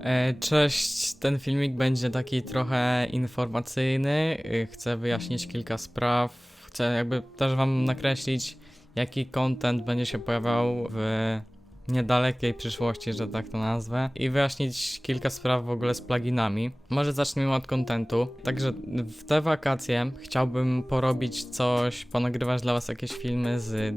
E, Cześć, ten filmik będzie taki trochę informacyjny. E, Chcę wyjaśnić kilka spraw. Chcę jakby też wam nakreślić, jaki content będzie się pojawiał w niedalekiej przyszłości, że tak to nazwę, i wyjaśnić kilka spraw w ogóle z pluginami. Może zacznijmy od contentu. Także w te wakacje chciałbym porobić coś, ponagrywać dla was jakieś filmy z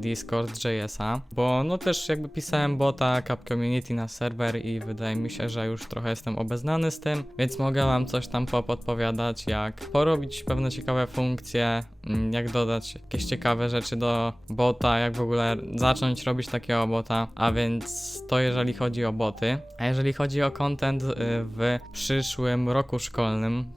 Discord JS-a, bo no też jakby pisałem bota Cap Community na serwer i wydaje mi się, że już trochę jestem obeznany z tym, więc mogę wam coś tam podpowiadać, jak porobić pewne ciekawe funkcje, jak dodać jakieś ciekawe rzeczy do bota, jak w ogóle zacząć robić takiego bota, a więc to jeżeli chodzi o boty. A jeżeli chodzi o content y, w przyszłym roku szkolnym,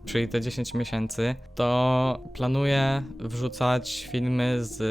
czyli te 10 miesięcy, to planuję wrzucać filmy z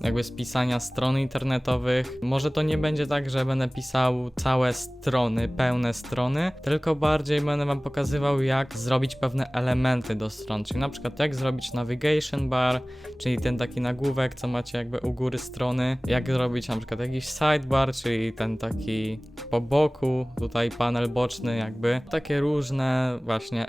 jakby z pisania stron internetowych. Może to nie będzie tak, że będę pisał całe strony, pełne strony, tylko bardziej będę wam pokazywał jak zrobić pewne elementy do stron, czyli na przykład jak zrobić navigation bar, czyli ten taki nagłówek, co macie jakby u góry strony, jak zrobić na przykład jakiś sidebar, czyli ten taki po boku, tutaj panel boczny jakby, takie różne właśnie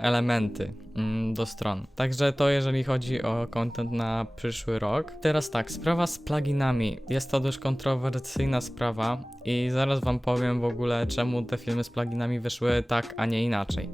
elementy mm, do stron. Także to jeżeli chodzi o content na przyszły rok. Teraz tak, sprawa z pluginami. Jest to dość kontrowersyjna sprawa i zaraz wam powiem w ogóle czemu te filmy z pluginami wyszły tak, a nie inaczej.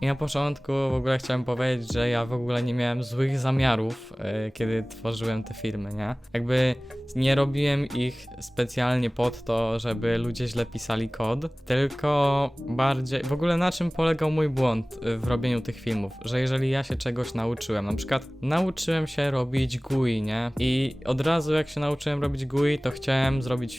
I na początku w ogóle chciałem powiedzieć, że ja w ogóle nie miałem złych zamiarów, yy, kiedy tworzyłem te filmy, nie? Jakby nie robiłem ich specjalnie pod to, żeby ludzie źle pisali kod, tylko bardziej. W ogóle na czym polegał mój błąd y, w robieniu tych filmów? Że jeżeli ja się czegoś nauczyłem, na przykład nauczyłem się robić GUI, nie? I od razu jak się nauczyłem robić GUI, to chciałem zrobić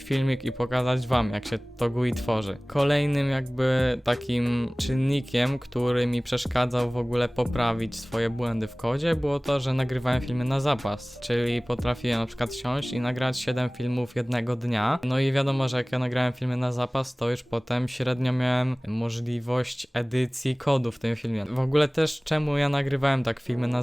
filmik i pokazać wam, jak się to GUI tworzy. Kolejnym jakby takim czynnikiem, który mi przeszkadzał w ogóle poprawić swoje błędy w kodzie, było to, że nagrywałem filmy na zapas, czyli potrafiłem na przykład siąść i nagrać 7 filmów jednego dnia. No i wiadomo, że jak ja nagrałem filmy na zapas, to już potem średnio miałem możliwość edycji kodu w tym filmie. W ogóle też czemu ja nagrywałem tak filmy na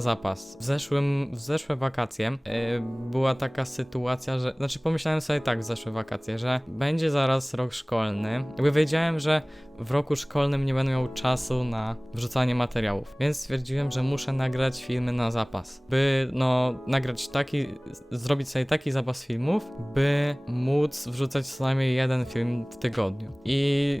zapas? W zeszłym, w zeszłe wakacje yy, była taka sytuacja, że, znaczy pomyślałem sobie tak w zeszłe wakacje, że będzie zaraz rok szkolny. Jakby wiedziałem, że w roku szkolnym nie będę miał czasu na wrzucanie materiałów, więc stwierdziłem, że muszę nagrać filmy na zapas, by no nagrać taki, zrobić sobie taki zapas filmów, by móc wrzucać co najmniej jeden film w tygodniu. I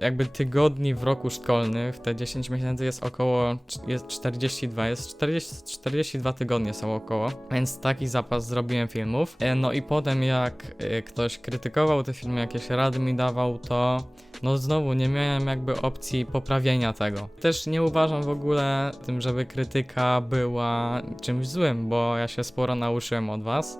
jakby tygodni w roku szkolnym, w te 10 miesięcy jest około, jest 42, jest 40, 42 tygodnie są około, więc taki zapas zrobiłem filmów. E, No i potem jak e, ktoś krytykował te filmy, jakieś rady mi dawał, to no znowu nie miałem jakby opcji poprawienia tego. Też nie uważam w ogóle tym, żeby krytyka była czymś złym, bo ja się sporo nauczyłem od was,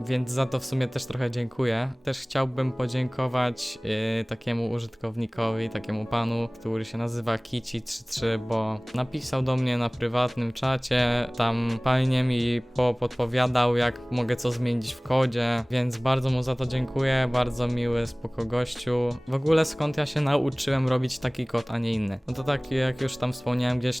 więc za to w sumie też trochę dziękuję. Też chciałbym podziękować yy, takiemu użytkownikowi, takiemu panu, który się nazywa Kici33, bo napisał do mnie na prywatnym czacie, tam fajnie mi po podpowiadał, jak mogę co zmienić w kodzie, więc bardzo mu za to dziękuję, bardzo miły, spoko gościu. W ogóle skąd ja się nauczyłem robić taki kod, a nie inny? No to tak jak już tam wspomniałem gdzieś,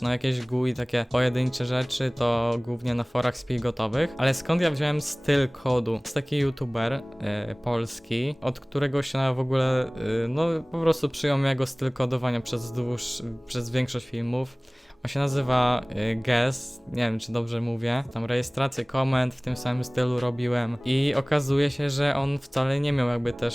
no jakieś GUI, takie pojedyncze rzeczy, to głównie na forach spil gotowych, ale skąd ja wziąłem styl kodu? Jest taki youtuber e, polski, od którego się w ogóle, e, no po prostu przyjął jego styl kodowania przez dłuż, przez większość filmów. On się nazywa y, Guess, nie wiem czy dobrze mówię. Tam rejestrację komend w tym samym stylu robiłem i okazuje się, że on wcale nie miał jakby też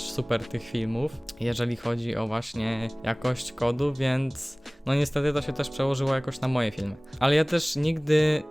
super tych filmów, jeżeli chodzi o właśnie jakość kodu, więc no niestety to się też przełożyło jakoś na moje filmy. Ale ja też nigdy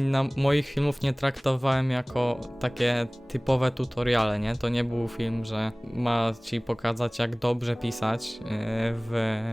na moich filmów nie traktowałem jako takie typowe tutoriale, nie? To nie był film, że ma ci pokazać jak dobrze pisać yy, w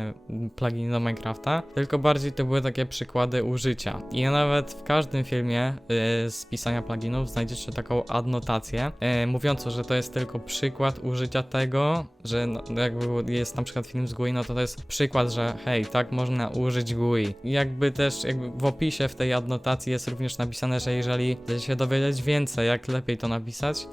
plugin do Minecrafta, tylko bardziej to były takie przykłady użycia. I ja nawet w każdym filmie yy, z pisania pluginów znajdziecie taką adnotację, yy, mówiącą, że to jest tylko przykład użycia tego, że no, jakby jest na przykład film z GUI, no to to jest przykład, że hej, tak można użyć GUI. Jakby też jakby w opisie w tej adnotacji jest również napisane, że jeżeli chcecie się dowiedzieć więcej, jak lepiej to napisać,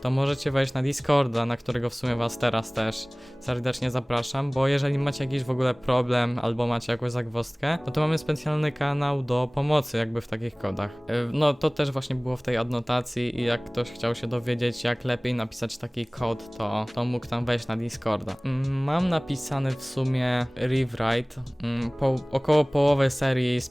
to możecie wejść na Discorda, na którego w sumie was teraz też serdecznie zapraszam, bo jeżeli macie jakiś w ogóle problem albo macie jakąś zagwozdkę, no to mamy specjalny kanał do pomocy jakby w takich kodach. Y, No to też właśnie było w tej adnotacji i jak ktoś chciał się dowiedzieć jak lepiej napisać taki kod, to, to mógł tam wejść na Discorda. Mm, Mam napisany w sumie rewrite, mm, po, około połowy serii z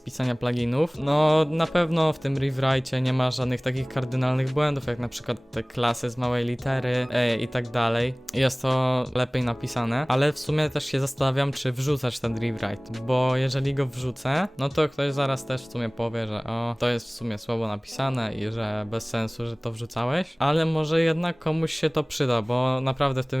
pisania pluginów. No na pewno w tym rewrite nie ma żadnych takich kardynalnych błędów, jak na przykład te klasy z małej litery e, i tak dalej. Jest to lepiej napisane, ale w sumie też się zastanawiam, czy wrzucać ten rewrite, bo jeżeli go wrzucę, no to ktoś zaraz też w sumie powie, że o, to jest w sumie słabo napisane i że bez sensu, że to wrzucałeś, ale może jednak komuś się to przyda, bo naprawdę w tym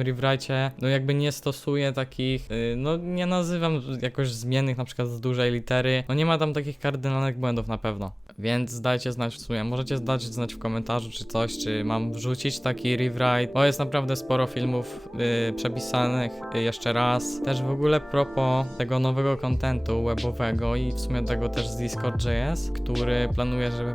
rewrite, no jakby nie stosuję takich, y, no nie nazywam jakoś zmiennych na przykład z dużej litery, no nie ma tam takich kardynalnych błędów na pewno. Więc dajcie znać w sumie, możecie dać znać w komentarzu czy coś, czy mam wrzucić taki rewrite, bo jest naprawdę sporo filmów y, przepisanych y, jeszcze raz. Też w ogóle propos tego nowego kontentu webowego i w sumie tego też z Discord.js, który planuję, żeby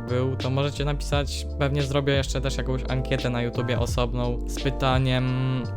był, to możecie napisać, pewnie zrobię jeszcze też jakąś ankietę na YouTubie osobną z pytaniem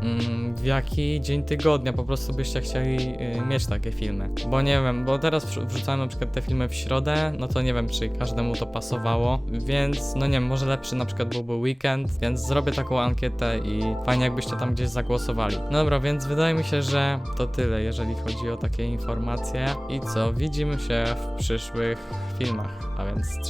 mm, w jaki dzień tygodnia po prostu byście chcieli y, mieć takie filmy. Bo nie wiem, bo teraz wrzu- wrzucałem na przykład te filmy w środę, no to nie wiem, czy każdemu to pasowało, więc no nie wiem, może lepszy na przykład byłby weekend, więc zrobię taką ankietę i fajnie jakbyście tam gdzieś zagłosowali. No dobra, więc wydaje mi się, że to tyle, jeżeli chodzi o takie informacje. I co, widzimy się w przyszłych filmach, a więc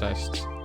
cześć.